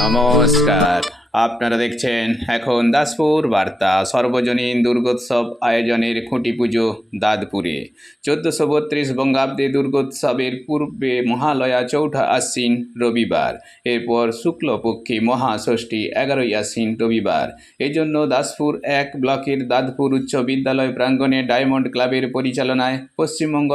নমস্কার আপনারা দেখছেন এখন দাসপুর বার্তা। সর্বজনীন দুর্গোৎসব আয়োজনের খুঁটি পুজো দাদপুরে চোদ্দোশো বত্রিশ বঙ্গাব্দে দুর্গোৎসবের পূর্বে মহালয়া চৌঠা আশ্বিন রবিবার। এরপর শুক্লপক্ষী মহাষষ্ঠী এগারোই আশ্বিন রবিবার। এজন্য জন্য দাসপুর এক ব্লকের দাদপুর উচ্চ বিদ্যালয় প্রাঙ্গণে ডায়মন্ড ক্লাবের পরিচালনায় পশ্চিমবঙ্গ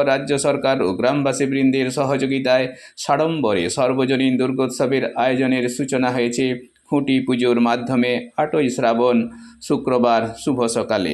রাজ্য সরকার ও গ্রামবাসীবৃন্দের সহযোগিতায় সাড়ম্বরে সর্বজনীন দুর্গোৎসবের আয়োজনের সূচনা হয়েছে খুঁটি পুজোর মাধ্যমে আটই শ্রাবণ, শুক্রবার শুভ সকালে।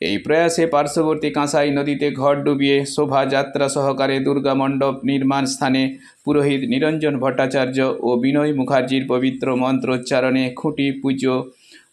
এই প্রয়াসে পার্শ্ববর্তী কাঁসাই নদীতে ঘর ডুবিয়ে শোভাযাত্রা সহকারে দুর্গা মণ্ডপ নির্মাণ স্থানে পুরোহিত নিরঞ্জন ভট্টাচার্য ও বিনয় মুখার্জির পবিত্র মন্ত্রোচ্চারণে খুঁটি পুজো,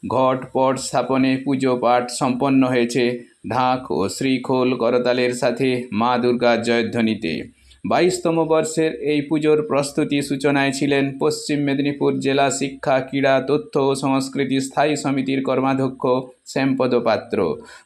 ঘট, পট স্থাপনে পুজো পাঠ সম্পন্ন হয়েছে ঢাক ও শ্রীখোল করতালের সাথে মা দুর্গার জয়ধ্বনিতে। বাইশতম বর্ষের এই পুজোর প্রস্তুতি সূচনায় ছিলেন পশ্চিম মেদিনীপুর জেলা শিক্ষা, ক্রীড়া, তথ্য ও সংস্কৃতি স্থায়ী সমিতির কর্মাধ্যক্ষ শ্যামপদ পাত্র,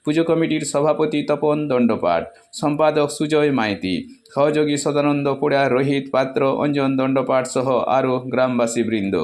পুজো কমিটির সভাপতি তপন দণ্ডপাট সম্পাদক সুজয় মাইতি, সহযোগী সদানন্দ পোড়া, রোহিত পাত্র, অঞ্জন দণ্ডপাট সহ আরও গ্রামবাসীবৃন্দ।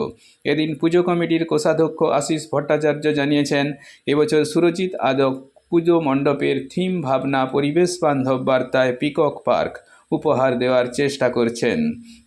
এদিন পুজো কমিটির কোষাধ্যক্ষ আশিস ভট্টাচার্য জানিয়েছেন, এবছর সুরজিৎ আদক পুজো মণ্ডপের থিম ভাবনা পরিবেশ বান্ধব বার্তায় পিকক পার্ক উপহার দেওয়ার চেষ্টা করছেন।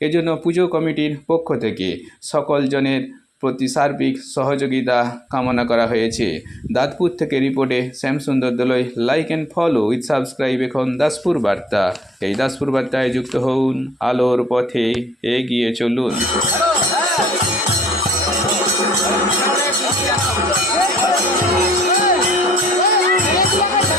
এজন্য পুজো কমিটির পক্ষ থেকে সকল জনের প্রতি সার্বিক সহযোগিতা কামনা করা হয়েছে। দাঁতপুর থেকে রিপোর্টে Shyamsundar Doloi. Like and follow with subscribe এখন দাসপুর বার্তা। এই দাসপুর বার্তায় যুক্ত হন আলোর পথে এগিয়ে চলুন।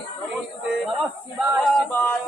নারায়ণী নমস্তুতে শিবায়। শিবায়।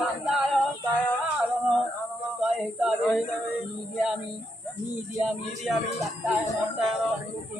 মিডিয়ামি মিডিয়ামি মিডিয়ামি সত্যায়ন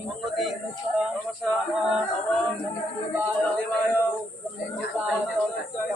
মঙ্গতি নমস্কার নম দেবায় অমৃতায় কৃষ্ণায়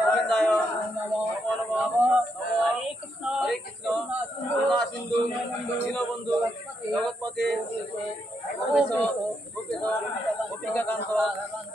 গোবিন্দায় নমো নমঃ হরে কৃষ্ণ। হরে কৃষ্ণ। করুণা সিন্ধু দীনবন্ধু জগৎপতে গোপেশ গোপিকাকান্ত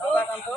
রাধাকান্ত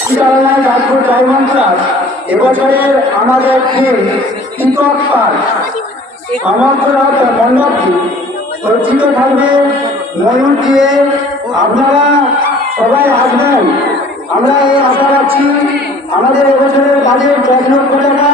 বিদ্যালয় রাজপুর এবছরের আমাদের থিম পিকক পার্ক সমগ্র মণ্ডপটি সজ্জিত থাকবে, ময়ূর আপনারা সবাই আসবেন। আমরা এই আশা রাখছি আমাদের এবছরের বাজেট দশ লক্ষ টাকা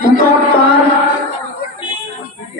পিকক পার্ক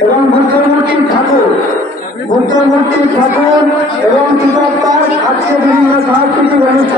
এবং মূর্তির ঠাকুর মূর্তির ঠাকুর এবং পিকক পার্ক আজকে বিভিন্ন সাংস্কৃতিক অনুষ্ঠান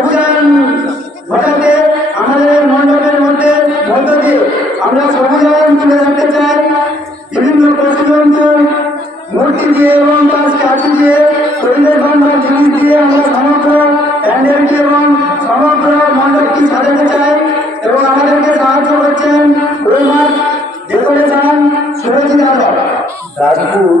রামপুর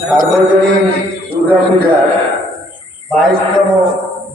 সার্বজনীন দুর্গা পূজার বাইশতম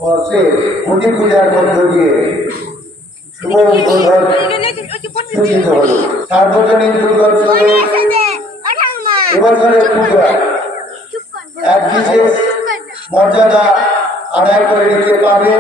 বর্ষে মুদি পূজার মধ্য দিয়ে সূচিত হল। সার্বজনীন পূজা। এক বিশেষ মর্যাদা আদায় করে নিতে পারে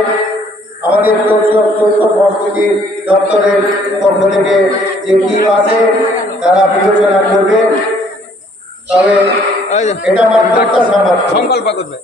আমাদের তথ্য সংস্কৃতি দপ্তরের পক্ষ থেকে যে টিম আছে, তারা বিবেচনা করবে। তবে এটা আমার প্রত্যাশা সংকল্প করবে।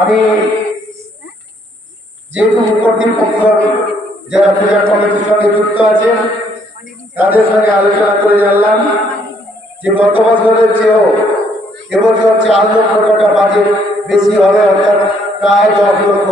আমি যেহেতু কর্তৃপক্ষ যারা পূজা কমিটির সঙ্গে যুক্ত আছেন তাদের সঙ্গে আলোচনা করে জানলাম যে গত বছরের চেয়েও এবছর চার লক্ষ টাকা বাজেট বেশি হবে অর্থাৎ প্রায় দশ লক্ষ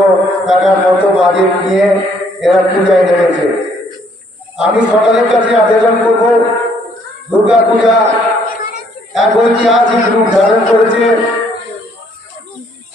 টাকার মতো বাজেট নিয়ে এরা পূজায় নেমেছে আমি সকালের কাছে আবেদন করব দুর্গা পূজা এক ঐতিহাসিক রূপ ধারণ করেছে।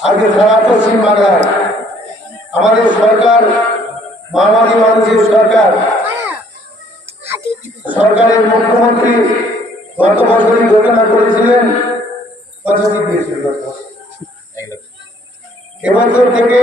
আজকে সারা পশ্চিম বাংলায় আমাদের সরকার মামারি মানুষের সরকার, সরকারের মুখ্যমন্ত্রী গত বছরই ঘোষণা করেছিলেন। এবছর থেকে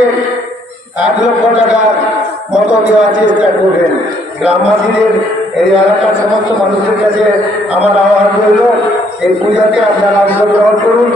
এক লক্ষ টাকার মতো দেওয়ার চেষ্টা করবেন। গ্রামবাসীদের এই এলাকার সমস্ত মানুষের কাছে আমার রইল এই পূজাতে আপনারা অংশগ্রহণ করুন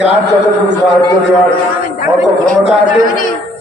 যার যতটুকু সাহায্য দেওয়ার মতো ক্ষমতা আছে,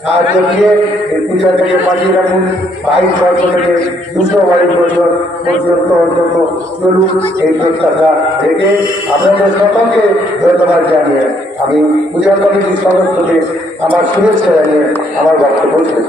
সাহায্য দিয়ে এই পূজা থেকে পাঠিয়ে রাখুন বাইশ বছর থেকে দুশো বাইশ বছর পর্যন্ত অন্তত চলুন এই প্রত্যাশা থেকে আপনাদের সকলকে ধন্যবাদ জানিয়ে আমি পূজা কমিটির সদস্যদের আমার শুভেচ্ছা জানিয়ে আমার বক্তব্য শেষ।